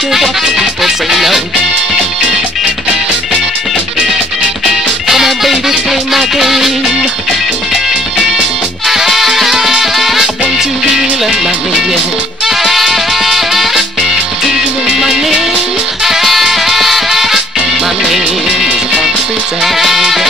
to what people say no. Come on, baby, play my game. I want you to realize my name. Do you know my name? My name is a fox